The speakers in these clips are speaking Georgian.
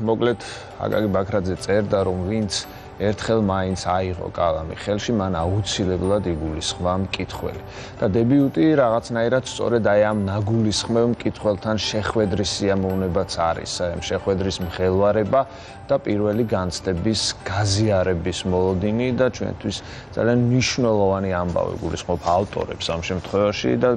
მოკლედ აკაკი ბაქრაძე წერდა რომ ვინც ერთხელ მაინც აიღო კალამი ხელში, მან აუცილებლად იგულისხმა მკითხველი. და დებიუტი რაღაცნაირად სწორედ აი ამ ნაგულისხმევ მკითხველთან შეხვედრის სიამოვნებაც არის, აი ამ შეხვედრის მხელვარება და პირველი განცდების გაზიარების მოლოდინი და ჩვენთვის ძალიან მნიშვნელოვანი ამბავი გულისხმობ ავტორებს ამ შემთხვევაში და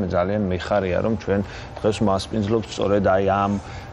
მე ძალიან მიხარია რომ ჩვენ დღეს მასპინძლობთ სწორედ აი ამ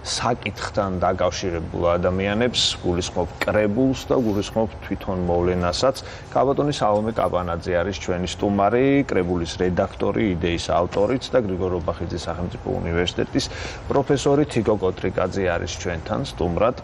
საკითხთან დაკავშირებულ ადამიანებს, გულისხმობ კრებულს და გულისხმობ თვითონ მოვლენასაც. კაბატონი საომე კაბანაძე არის ჩვენი სტუმარი, კრებულის რედაქტორი, იდეის ავტორიც და გრიგორ ობახიძის სახელმწიფო უნივერსიტეტის პროფესორი თიკო კოტრიკაძე არის ჩვენთან სტუმრად.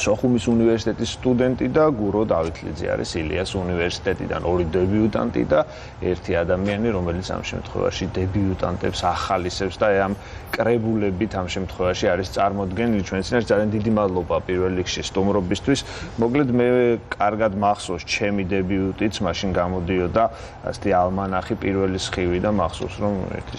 სოხუმის უნივერსიტეტის სტუდენტი და გურო დავითლიძე არის ილიას უნივერსიტეტიდან ორი დებიუტანტი და ერთი ადამიანი რომელიც ამ შემთხვევაში დებიუტანტებს ახალისებს და ამ კრებულებით ამ შემთხვევაში არის წარმოქმნილი ჩვენ წინაშე ძალიან დიდი მადლობა პირველ რიგში სტუმრობისთვის. მოკლედ მე კარგად მახსოვს ჩემი დებიუტიც მაშინ გამოდიოდა ასეთი ალმანახი პირველი სხივი და მახსოვს რომ ერთი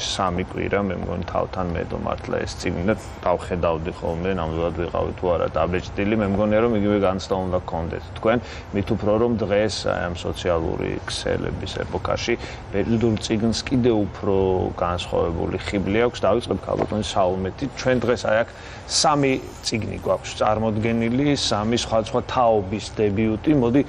სამი კვირა მე მგონი თავთან მედო მართლა ეს წიგნი და დავხედავდი ხოლმე ნამდვილად ვიყავი თუ არა. დაბეჭდილი მე მგონია რომ იგივე განცდა უნდა გქონდეთ. თქვენ მით უფრო რომ დღეს ამ სოციალური ქსელების ეპოქაში ბერძნულ ციგნს კიდე უფრო განსხვავებული ხიბლი აქვს. დავიწყებ ქალბატონის საუბეთი ჩვენ დღეს აი აქ სამი ციგნი გვაქვს. წარმოდგენილი სამი სხვადასხვა თაობის დებიუტი. მოდი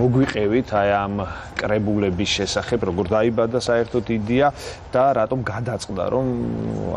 მოგვიყევით აი ამ კრებულების შესახებ როგორ დაიბადა საერთოდ იდეა და რატომ გადაწყდა რომ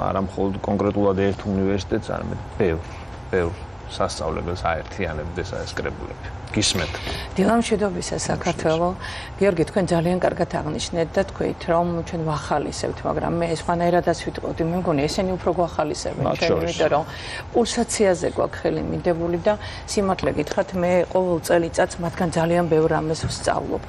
არა მხოლოდ კონკრეტულად ერთ უნივერსიტეტს არამედ ბევრ ბევრ სასწავლებელს აერთიანებდეს ეს კრებულები. გისმენთ. დილამშვიდობისა საქართველო. გიორგი, თქვენ ძალიან კარგად აღნიშნეთ და თქვით, რომ ჩვენ ვახალისებთ, მაგრამ მე სხვანაირადაც ვიტყოდი, მე მგონი ესენი უფრო გვახალისებენ ჩვენ, იმიტომ რომ პულსაციაზე გვაქვს ხელი მიდებული და სიმართლე გითხრათ, მე ყოველ წელიწადს მათგან ძალიან ბევრ ამას ვსწავლობ.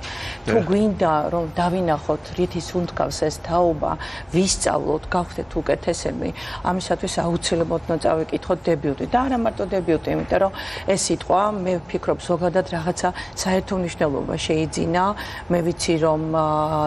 თუ გვინდა რომ დავინახოთ რითის უნდკავს ეს თაობა, ვისწავლოთ, გავხდეთ უკეთესები, ამისათვის აუცილებლად უნდა წავიკითხოთ დებიუტი და არა მარტო დებიუტი, იმიტომ რომ ეს სიტყვა მე ვფიქრობ ზოგადად ზოგადად რაღაცა საერთო მნიშვნელობა შეიძინა. მე ვიცი რომ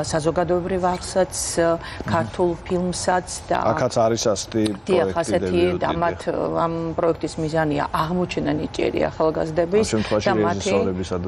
საზოგადოებრივ აღსაც ქართულ ფილმსაც და აქაც არის ასეთი პროექტი. ასეთი და მათ ამ პროექტის მიზანია აღმოჩენა ნიჭიერი ახალგაზრდების და მათი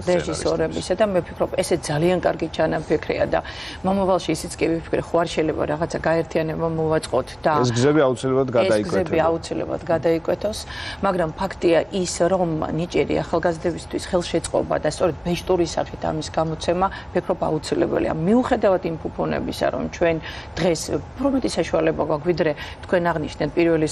რეჟისორებისა და მე ვფიქრობ ესე ძალიან კარგი ჩანაფიქრია და მომავალში ისიც კი ვიფიქრე ხო არ შეიძლება რაღაცა გაერთიანება მოვაწყოთ და ეს გზები აუცილებლად გადაიკვეთოს. ეს გზები აუცილებლად გადაიკვეთოს, მაგრამ ფაქტია ის რომ ნიჭიერი ახალგაზრდებისთვის ხელში შეწყობა და სწორედ ბეშტურის სახით ამის გამოცემა ფიქრობ აუცილებელია. მიუხედავად იმ ფუფუნებისა, რომ ჩვენ დღეს პრომეტი საშუალება გვაქვს, ვიდრე თქვენ აღნიშნეთ პირველი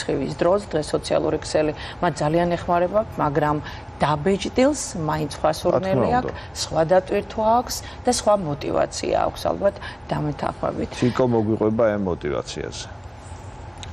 სხივის დროს, დღეს სოციალური ქსელი მათ ძალიან ეხმარება, მაგრამ დაბეჭდილს მაინც ხასურნელი აქვს, სხვა დატვირთვა აქვს და სხვა мотивация აქვს ალბათ დამეთანხმებით. ციკო მოგვიყვება ამ мотивациაზე.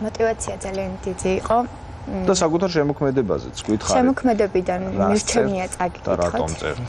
мотивация ძალიან დიდი იყო. და საკუთარ შემოქმედებაზეც გითხარით. შემოქმედებიდან მირჩენია წაკითხოთ. და რატომ წერთ?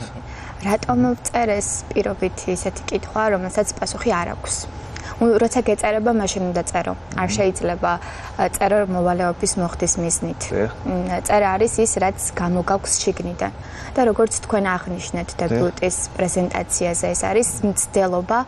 რატომ წერეს პირობითი ესეთი კითხვა, რომელსაც პასუხი არ აქვს. როცა გეწერება, მაშინ უნდა წერო. არ შეიძლება წერო მოვალეობის მოხდის მიზნით. წერა არის ის, რაც გამოგაქვს შიგნიდან. და როგორც თქვენ აღნიშნეთ დებუტის პრეზენტაციაზე, ეს არის მცდელობა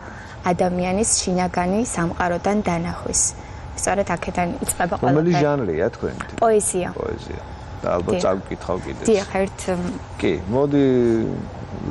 ადამიანის შინაგანი სამყაროდან დანახვის. სწორედ აქედან იწყება ყველა. რომელი ჟანრია თქვენი? პოეზია. პოეზია. და ალბათ წავკითხავ კიდე. დიახ, ერთ კი, მოდი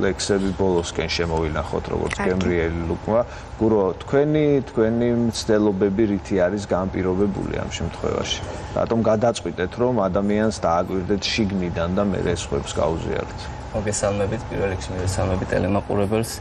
ლექსები ბოლოსკენ შემოვინახოთ, როგორც გემრიელი ლუკმა. გურო, თქვენი თქვენი მცდელობები რითი არის განპირობებული ამ შემთხვევაში? რატომ გადაწყვიტეთ, რომ ადამიანს დააგვირდეთ შიგნიდან და მე რესხვებს გაუზიარეთ? მოგესალმებით, პირველ რიგში მოგესალმებით ტელემაყურებელს.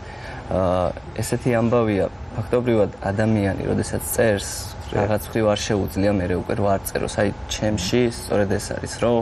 აა ესეთი ამბავია, ფაქტობრივად ადამიანი, როდესაც წერს რაღაც ხრივ არ შეუძლია მე უკვე რა არ წეროს. აი, ჩემში სწორედ ეს არის, რომ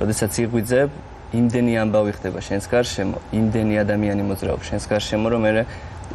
როდესაც იღვიძებ, იმდენი ამბავი ხდება შენს გარშემო, იმდენი ადამიანი მოძრაობს შენს გარშემო, რომ მე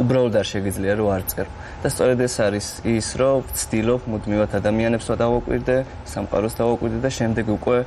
უბრალოდ არ შეგიძლია რომ არ წერო. და სწორედ ეს არის ის, რომ ვცდილობ მუდმივად ადამიანებს დავაკვირდე, სამყაროს დავაკვირდე და შემდეგ უკვე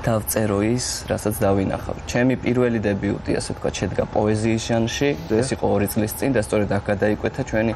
დავწერო ის, რასაც დავინახავ. ჩემი პირველი დებიუტი, ასე თქვა, შედგა პოეზიის ჟანრში. ეს იყო 2 წლის წინ და სწორედ აქ გადაიკვეთა ჩვენი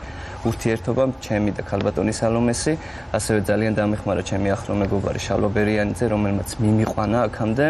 ურთიერთობა ჩემი და ქალბატონი სალომესი. ასევე ძალიან დამეხმარა ჩემი ახლო მეგობარი შალვა ბერიანიძე, რომელმაც მიმიყვანა აქამდე.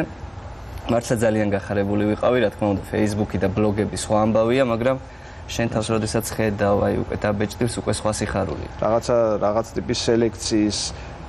მართლა ძალიან გახარებული ვიყავი, რა თქმა უნდა, Facebook-ი და ბლოგები სხვა ამბავია, მაგრამ შენ თავს როდესაც ხედავ, აი უკვე დაბეჭდილს უკვე სხვა სიხარული. რაღაცა რაღაც ტიპის სელექციის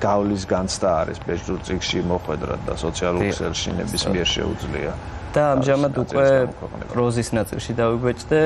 გავლის განცდა არის ბეჭდურ წიგში მოხვედრად და სოციალურ ქსელში ნებისმიერ შეუძლია. და ამჟამად უკვე პროზის ნაწილში დავიბეჭდე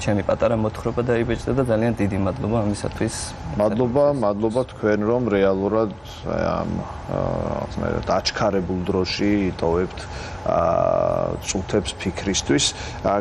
ჩემი პატარა მოთხრობა დაიბეჭდა და ძალიან დიდი მადლობა ამისათვის. მადლობა, მადლობა თქვენ რომ რეალურად ამ რაღაცნაირად აჩქარებულ დროში იტოვებთ აა წუთებს ფიქრისთვის.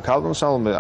ქალბონ სალომე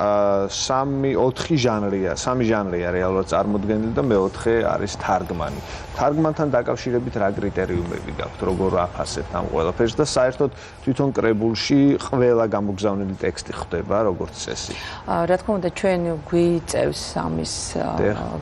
3-4 ჟანრია, სამი ჟანრია რეალურად წარმოდგენილი და მეოთხე არის თარგმანი. თარგმანთან დაკავშირებით რა კრიტერიუმები გაქვთ, როგორ აფასებთ ამ ყველაფერს და საერთოდ თვითონ კრებულში ყველა გამოგზავნილი ტექსტი ხდება როგორც წესი. აა რა თქმა უნდა ჩვენ გვიწევს ამის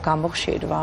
გამოხშირვა,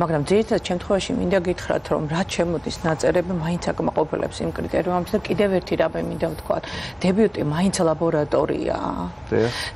მაგრამ ძირითადად შემთხვევაში მინდა გითხრათ რომ რა ჩემოდის ნაწერები მაინც აკმაყოფილებს იმ კრიტერიუმებს და კიდევ ერთი რამე მინდა ვთქვა. დებიუტი მაინც ლაბორატორია.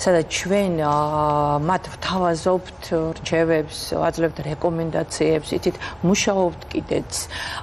სადაც ჩვენ მათ ვთავაზობთ რჩევებს, აძლევთ რეკომენდაციებს, იცით, მუშაობთ კიდეც.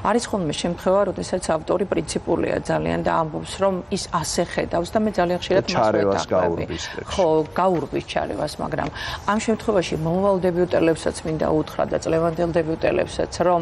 არის ხოლმე შემთხვევა, როდესაც ავტორი პრინციპულია ძალიან და ამბობს, რომ ის ასე ხედავს და მე ძალიან ხშირად მასვეთახები. ხო, გაურბის ჩარევას, მაგრამ ამ შემთხვევაში მომავალ დებიუტელებსაც მინდა უთხრა და წლევანდელ დებიუტელებსაც, რომ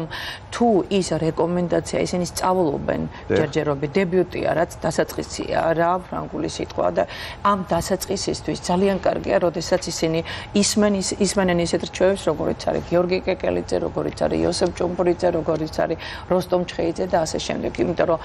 თუ ის რეკომენდაცია ისინი სწავლობენ ჯერჯერობით დებიუტია, რაც დასაწყისია რა ფრანგული სიტყვა და ამ დასაწყისისთვის ძალიან კარგია, როდესაც ისინი ისმენ ისმენენ ისეთ რჩევებს, როგორიც არის გიორგი კეკელიძე, როგორიც არის იოსებ ჭუმბურიძე, როგორიც არის როსტომ ჩხეიძე და ასე შემდეგ. იმიტომ რომ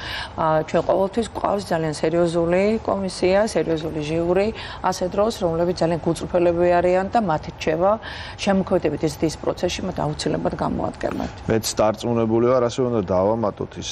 ჩვენ ყოველთვის გვყავს ძალიან სერიოზული კომისია, სერიოზული ჟიური, ასე დროს, რომლებიც ძალიან გუწრფელები არიან და მათ რჩევა შემოქმედებით ეს ის პროცესში მათ აუცილებლად გამოადგენთ. მეც დარწმუნებული ვარ, ასე უნდა დავამატოთ ის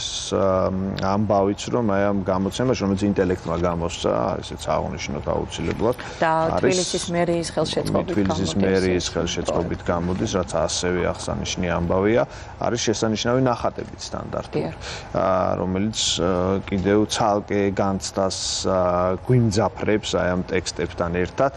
ამბავიც, რომ აი ამ გამოცემაში, რომელიც ინტელექტმა გამოსცა, ესეც აღნიშნოთ აუცილებლად. და თბილისის მერიის ხელშეწყობით თბილისის მერიის ხელშეწყობით გამოდის, რაც ასევე აღსანიშნავი ამბავია, არის შესანიშნავი ნახატებით სტანდარტული. რომელიც კიდევ ცალკე განცდას გვიმძაფრებს აი ამ ტექსტებთან ერთად.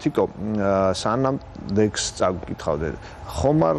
თიკო, სანამ ლექს წაგკითხავდე, ხომ არ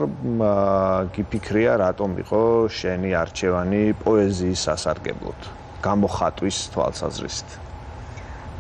გიფიქრია რატომ იყო შენი არჩევანი პოეზიის სასარგებლოდ? გამოხატვის თვალსაზრისით.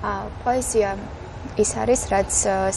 აა პოეზია ის არის, რაც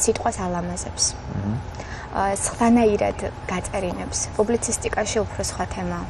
სიტყვას ალამაზებს. აა სხვანაირად გაწერინებს. პუბლიცისტიკაში უფრო სხვა თემა.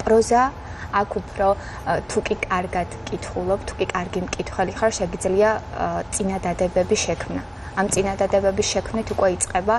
პროზა აქ უფრო თუ კი კარგად კითხულობ, თუ კი კარგი მკითხველი ხარ, შეგიძლია წინადადებების შექმნა. ამ წინადადებების შექმნით უკვე იწყება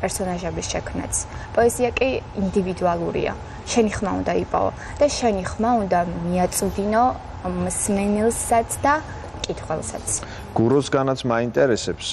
პერსონაჟების შექმნაც. პოეზია კი ინდივიდუალურია. შენი ხმა უნდა იპოვო და შენი ხმა უნდა მიაწვდინო მსმენელსაც და კითხველსაც. გუროსგანაც მაინტერესებს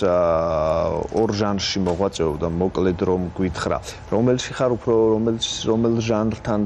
ორ ჟანრში მოღვაწეობ და მოკლედ რომ გითხრა, რომელში ხარ უფრო რომელ რომელ ჟანრთან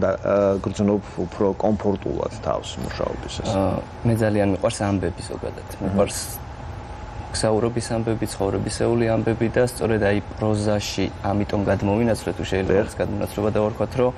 გრძნობ უფრო კომფორტულად თავს მუშაობისას? მე ძალიან მიყვარს ამბები ზოგადად. მიყვარს ქსაურობის ამბები, ცხოვრებისეული ამბები და სწორედ აი პროზაში ამიტომ გადმოვინაცვლე თუ შეიძლება ეს გადმონაცვლება დავარქვათ, რომ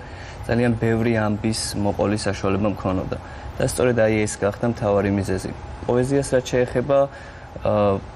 ძალიან ბევრი ამბის მოყოლის საშუალება მქონოდა. და სწორედ აი ეს გახდა მთავარი მიზეზი. პოეზიას რაც შეეხება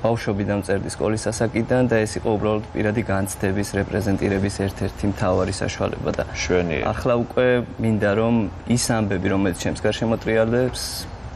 ბავშვობიდან წერდი სკოლის ასაკიდან და ეს იყო უბრალოდ პირადი განცდების რეპრეზენტირების ერთ-ერთი მთავარი საშუალება და შვენია. ახლა უკვე მინდა რომ ის ამბები რომელიც ჩემს გარშემოტრიალებს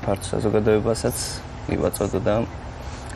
ფართო საზოგადოებასაც მივაწოდო და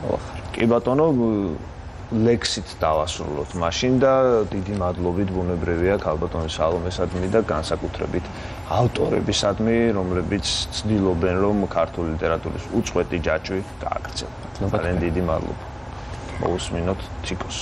ოხარ. კი ბატონო ლექსით დავასრულოთ მაშინ და დიდი მადლობით ბუნებრივია ქალბატონის სალომესადმი და განსაკუთრებით ავტორებისადმი, რომლებიც ცდილობენ რომ ქართული ლიტერატურის უწყვეტი ჯაჭვი გააგრძელოს. ძალიან დიდი მადლობა. მოусმინოთ ციკოს.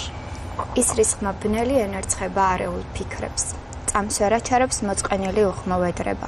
ის რისხმა ბნელი ენერცხება არეულ ფიქრებს. წამსვერაჩარებს მოწყენილი უხმოვედრება.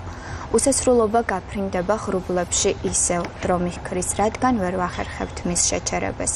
უსესრულობა გაფრინდება ხრუბლებში ისევ, რომ იქრის, რადგან ვერ ვახერხებთ მის შეჩერებას.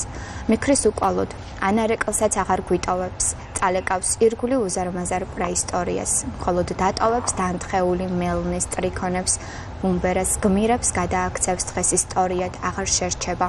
მიქრის უკვალოდ, ანარეკლსაც აღარ გვიტოვებს, წალეკავს ირგული უზარმაზარ პრეისტორიას, მხოლოდ დატოვებს დანთხეული მელნის ტრიქონებს, უმბერას გმირებს გადააქცევს დღეს ისტორიად, აღარ შერჩება.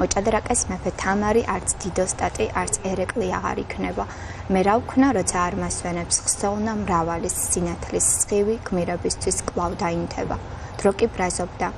მოჭადრაკეს მეფე თამარი არც დიდოსტატი არც ერეკლი აღარ იქნება მე რა ვქნა როცა არ მასვენებს ხსოვნა მრავალი სინათლის სხივი გმირებისთვის კლავ დაინთება დრო კი ბრაზობდა.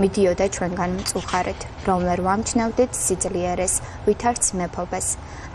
მიდიოდა ჩვენგან მწუხარეთ რომ ვერ ვამჩნევდით სიძლიერეს ვითარც მეფობას.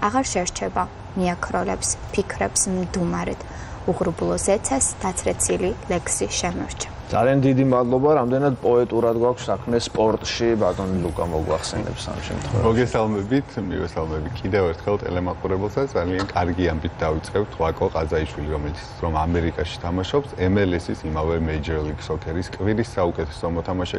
აღარ შერჩება მიაქროლებს ფიქრებს მდუმარეთ უღრუბლო ზეცას დაცრეცილი ლექსი შემორჩა ძალიან დიდი მადლობა, რამდენად პოეტურად გვაქვს საქმე სპორტში, ბატონ ლუკა მოგვახსენებს ამ შემთხვევაში. მოგესალმებით, მივესალმები კიდევ ერთხელ ტელემაყურებელსაც. ძალიან კარგი ამბით დავიწყებთ ვაკო ყაზაიშვილი, რომელიც რომ ამერიკაში თამაშობს, MLS-ის იმავე Major League Soccer-ის კვირის საუკეთესო მოთამაშე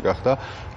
გახდა.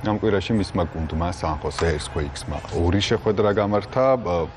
ამ კვირაში მისმა გუნდმა San Jose Earthquakes-მა ორი შეხვედრა გამართა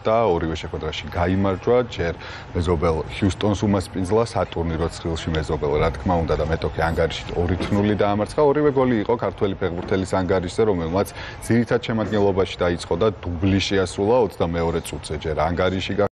და ორივე შეხვედრაში გაიმარჯვა, ჯერ მეზობელ Houston-ს უმასპინძლა სატურნირო ცხრილში მეზობელ, რა თქმა უნდა და მეტოქე ანგარიში 2-0 დაამარცხა. ორივე გოლი იყო ქართველი ფეხბურთელის ანგარიშზე, რომელმაც ძირითად შემადგენლობაში დაიწყო და დუბლი შეასრულა 22 წუთზე ჯერ ანგარიში